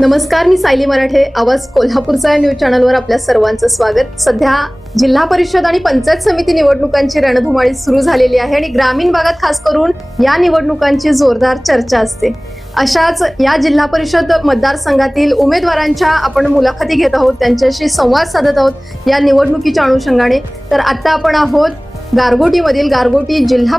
नमस्कार मी सायली मराठे आवाज कोल्हापूरचा न्यूज चॅनलवर आपल्या सर्वांचं स्वागत. सध्या जिल्हा परिषद आणि पंचायत समिती निवडणुकांची रणधुमाळी सुरू झालेली आहे आणि ग्रामीण भागात खास करून या निवडणुकांची जोरदार चर्चा असते. अशाच या जिल्हा परिषद मतदारसंघातील उमेदवारांच्या आपण मुलाखती घेत आहोत त्यांच्याशी संवाद साधत आहोत या निवडणुकीच्या अनुषंगाने. तर आता आपण आहोत गारगोटीमधील गारगोटी जिल्हा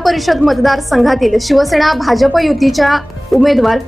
परिषद मतदारसंघातील शिवसेना भाजप युतीच्या उमेदवार.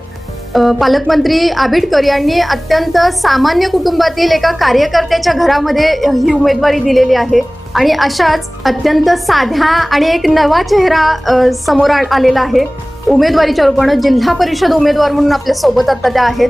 पालकमंत्री आबिडकर यांनी अत्यंत सामान्य कुटुंबातील एका कार्यकर्त्याच्या घरामध्ये ही उमेदवारी दिलेली आहे. आणि अशाच अत्यंत साध्या आणि एक नवा चेहरा समोर आ- आलेला आहे. उमेदवारीच्या रूपानं जिल्हा परिषद उमेदवार म्हणून आपल्यासोबत आता त्या आहेत.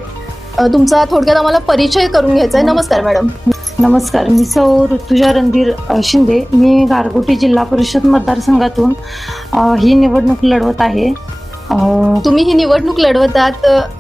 तुमचा थोडक्यात आम्हाला परिचय करून घ्यायचा आहे. नमस्कार मॅडम. नमस्कार. मी सौ ऋतुजा रणधीर शिंदे. मी गारगोटी जिल्हा परिषद मतदारसंघातून ही निवडणूक लढवत आहे. तुम्ही ही निवडणूक लढवतात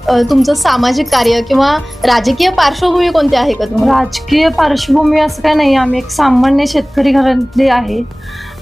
अ, तुमचं सामाजिक कार्य किंवा राजकीय पार्श्वभूमी कोणती आहे का तुम्हाला? राजकीय पार्श्वभूमी असं काय नाही. आम्ही एक सामान्य शेतकरी घरातले आहे.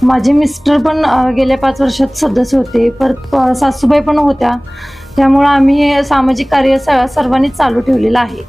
माझे मिस्टर पण अ, गेल्या पाच वर्षात सदस्य होते. परत अ, सासूबाई पण होत्या. त्यामुळं आम्ही हे सामाजिक कार्य स- सर्वांनी चालू ठेवलेलं आहे.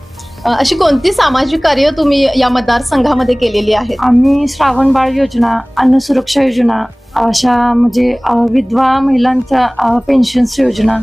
अ, अशी कोणती सामाजिक कार्य तुम्ही या मतदारसंघामध्ये केलेली आहेत? आम्ही श्रावण बाळ योजना अन्न सुरक्षा योजना अशा म्हणजे विधवा महिलांच्या पेन्शन्स योजना.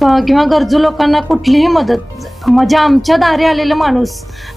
किंवा गरजू लोकांना कुठलीही मदत म्हणजे आमच्या दारी आलेला माणूस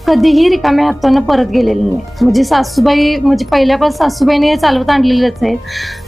कधीही रिकाम्या हातानं परत गेलेला नाही. म्हणजे सासूबाई म्हणजे पहिल्यापासून सासूबाईने हे चालवत आणलेलेच आहेत.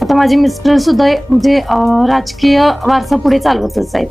आता माझे मिस्टर सुद्धा म्हणजे राजकीय वारसा पुढे चालवतच आहेत.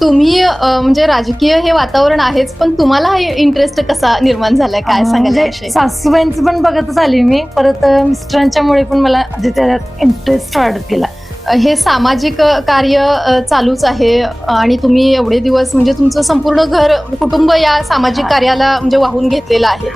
तुम्ही अ, म्हणजे राजकीय हे वातावरण आहेच पण तुम्हाला हा इंटरेस्ट कसा निर्माण झालाय? काय सांगाल म्हणजे याविषयी? सासूबाईंचं पण बघतच आली मी. परत अ, मिस्टरांच्यामुळे पण मला म्हणजे त्याच्यात इंटरेस्ट वाढत गेला. हे सामाजिक अ, कार्य अ, चालूच आहे आणि तुम्ही एवढे दिवस म्हणजे तुमचं संपूर्ण घर कुटुंब या सामाजिक हा. कार्याला म्हणजे वाहून घेतलेलं आहे.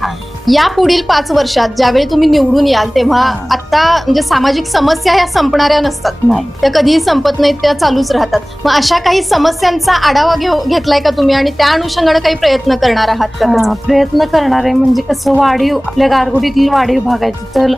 या पुढील पाच वर्षात ज्यावेळी तुम्ही निवडून याल तेव्हा हा. आता म्हणजे सामाजिक समस्या ह्या संपणाऱ्या नसतात. नाही. त्या कधीही संपत नाहीत त्या चालूच राहतात. मग अशा काही समस्यांचा आढावा घेऊ घेतलाय का तुम्ही? आणि त्या अनुषंगाने काही प्रयत्न करणार आहात का हा, प्रयत्न करणार आहे. म्हणजे कसं वाढीव आपल्या गारगोडीतील वाढीव भाग आहे. तर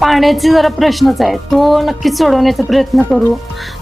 पाण्याचे जरा प्रश्नच आहे तो नक्कीच सोडवण्याचा प्रयत्न करू.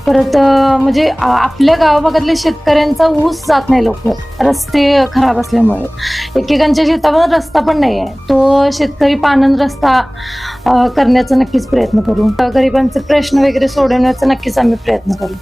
परत अं, म्हणजे आ- आपल्या गावाभागातल्या शेतकऱ्यांचा ऊस जात नाही लवकर. रस्ते खराब असल्यामुळे. एकेकांच्या शेतावर रस्ता पण नाही आहे तो शेतकरी पानन रस्ता करण्याचा नक्कीच प्रयत्न करू. गरिबांचे प्रश्न वगैरे सोडवण्याचा नक्कीच आम्ही प्रयत्न करू.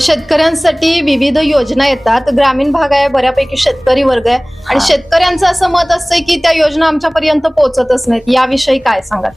शेतकऱ्यांसाठी विविध योजना येतात. ग्रामीण भाग आहे बऱ्यापैकी शेतकरी वर्ग आहे. आणि. शेतकऱ्यांचं असं मत असतंय की त्या योजना आमच्यापर्यंत पोहोचतच नाहीत. याविषयी काय सांगाल?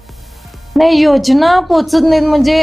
नाही योजना पोचत नाहीत. म्हणजे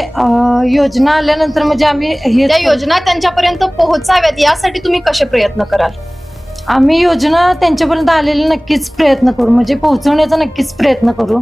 योजना आल्यानंतर म्हणजे आम्ही हे त्या योजना त्यांच्यापर्यंत पोहोचाव्यात यासाठी तुम्ही कसे प्रयत्न कराल? आम्ही योजना त्यांच्यापर्यंत आलेले नक्कीच प्रयत्न करू. म्हणजे पोहोचवण्याचा नक्कीच प्रयत्न करू.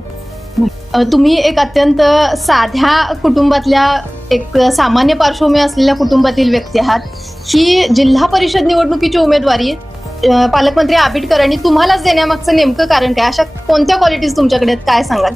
तुम्ही एक अत्यंत साध्या कुटुंबातल्या एक सामान्य पार्श्वभूमी असलेल्या कुटुंबातील व्यक्ती आहात. ही जिल्हा परिषद निवडणुकीची उमेदवारी पालकमंत्री आबिडकरांनी तुम्हालाच देण्यामागचं नेमकं कारण काय? अशा कोणत्या क्वालिटीज तुमच्याकडे आहेत? काय सांगाल?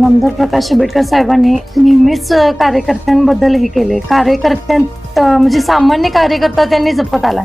नामदार प्रकाश आंबेडकर साहेबांनी नेहमीच कार्यकर्त्यांबद्दल हे केले. कार्यकर्त्यां म्हणजे सामान्य कार्यकर्ता त्यांनी जपत आला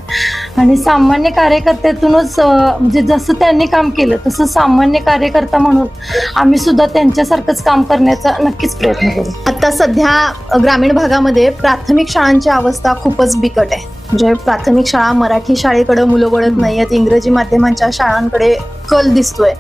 आणि सामान्य कार्यकर्त्यातूनच म्हणजे जसं त्यांनी काम केलं तसं सामान्य कार्यकर्ता म्हणून आम्ही सुद्धा त्यांच्यासारखंच काम करण्याचा नक्कीच प्रयत्न करू. आता सध्या ग्रामीण भागामध्ये प्राथमिक शाळांची अवस्था खूपच बिकट आहे. म्हणजे प्राथमिक शाळा मराठी शाळेकडे मुलं वळत नाही आहेत इंग्रजी माध्यमांच्या शाळांकडे कल दिसतोय.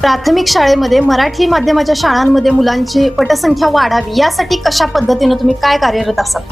प्राथमिक शाळेमध्ये मराठी माध्यमाच्या शाळांमध्ये मुलांची पटसंख्या वाढावी यासाठी कशा पद्धतीनं तुम्ही काय कार्यरत असाल?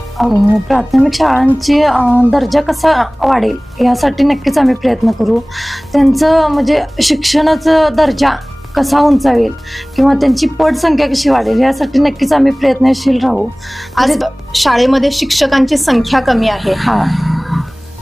प्राथमिक शाळांची दर्जा कसा वाढेल यासाठी नक्कीच आम्ही प्रयत्न करू. त्यांचं म्हणजे शिक्षणाचा दर्जा कसा उंचावेल किंवा त्यांची पटसंख्या कशी वाढेल यासाठी नक्कीच आम्ही प्रयत्नशील राहू. आज शाळेमध्ये शिक्षकांची संख्या कमी आहे. हा.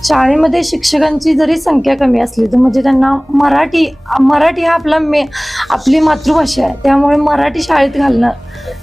शाळेमध्ये शिक्षकांची जरी संख्या कमी असली तर म्हणजे त्यांना मराठी मराठी हा आपला मे आपली मातृभाषा आहे. त्यामुळे मराठी शाळेत घालणं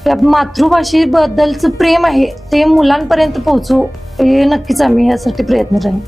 त्या मातृभाषेबद्दलचं प्रेम आहे ते मुलांपर्यंत पोहोचू हे नक्कीच आम्ही यासाठी प्रयत्न राहील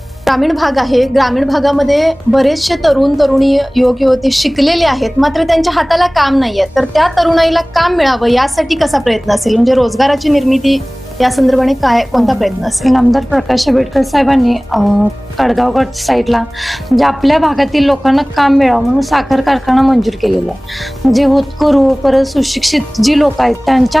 ग्रामीण भाग आहे. ग्रामीण भागामध्ये बरेचसे तरुण तरुणी युवक युवती शिकलेले आहेत. मात्र त्यांच्या हाताला काम नाहीये. तर त्या तरुणाईला काम मिळावं यासाठी कसा प्रयत्न असेल? म्हणजे रोजगाराची निर्मिती या संदर्भाने काय कोणता प्रयत्न असेल? नामदार प्रकाश आंबेडकर साहेबांनी अं, कडगावगड साईडला म्हणजे आपल्या भागातील लोकांना काम मिळावं म्हणून साखर कारखाना मंजूर केलेला आहे. म्हणजे होतकरू परत सुशिक्षित जी लोक आहेत त्यांच्या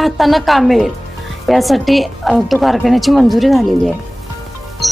हातानं काम मिळेल यासाठी तो कारखान्याची मंजुरी झालेली आहे.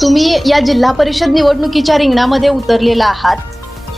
तुम्ही या जिल्हा परिषद निवडणुकीच्या रिंगणामध्ये उतरलेला आहात.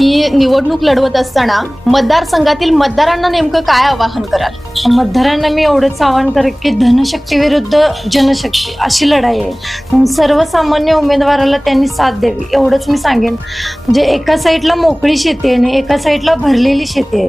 ही निवडणूक लढवत असताना मतदारसंघातील मतदारांना नेमकं काय आवाहन कराल? मतदारांना मी एवढंच आवाहन करेन की धनशक्ती विरुद्ध जनशक्ती अशी लढाई आहे. सर्वसामान्य उमेदवाराला त्यांनी साथ द्यावी एवढंच मी सांगेन. म्हणजे एका साईडला मोकळी शेती आहे आणि एका साईडला भरलेली शेती आहे.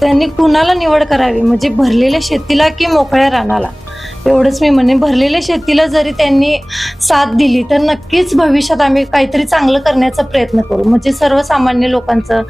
त्यांनी कुणाला निवड करावी? म्हणजे भरलेल्या शेतीला की मोकळ्या रानाला? एवढंच मी म्हणेन भरलेल्या शेतीला जरी त्यांनी साथ दिली तर नक्कीच भविष्यात आम्ही काहीतरी चांगलं करण्याचा प्रयत्न करू. म्हणजे सर्वसामान्य लोकांचं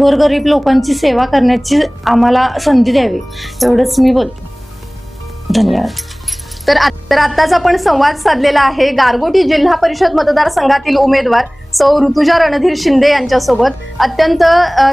गोरगरीब लोकांची सेवा करण्याची आम्हाला संधी द्यावी एवढंच मी बोलते. धन्यवाद. तर तर आत्ताचा आपण संवाद साधलेला आहे. गारगोटी जिल्हा परिषद मतदारसंघातील उमेदवार सौ ऋतुजा रणधीर शिंदे यांच्यासोबत. अत्यंत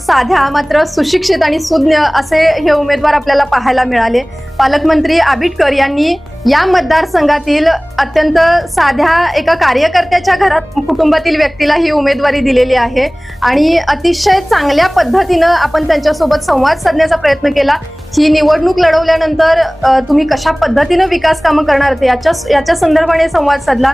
साध्या मात्र सुशिक्षित आणि सुज्ञ असे हे उमेदवार आपल्याला पाहायला मिळाले. पालकमंत्री आबिटकर यांनी या मतदारसंघातील अत्यंत साध्या एका कार्यकर्त्याच्या घरात कुटुंबातील व्यक्तीला ही उमेदवारी दिलेली आहे. आणि अतिशय चांगल्या पद्धतीनं आपण त्यांच्यासोबत संवाद साधण्याचा प्रयत्न केला. ही निवडणूक लढवल्यानंतर तुम्ही कशा पद्धतीनं विकास कामं करणार ते याच्या याच्या संदर्भाने संवाद साधला.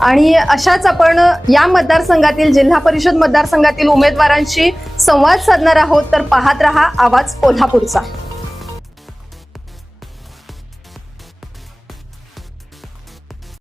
आणि अशाच आपण या मतदारसंघातील जिल्हा परिषद मतदारसंघातील उमेदवारांशी संवाद साधणार आहोत. तर पाहत रहा आवाज कोल्हापूरचा.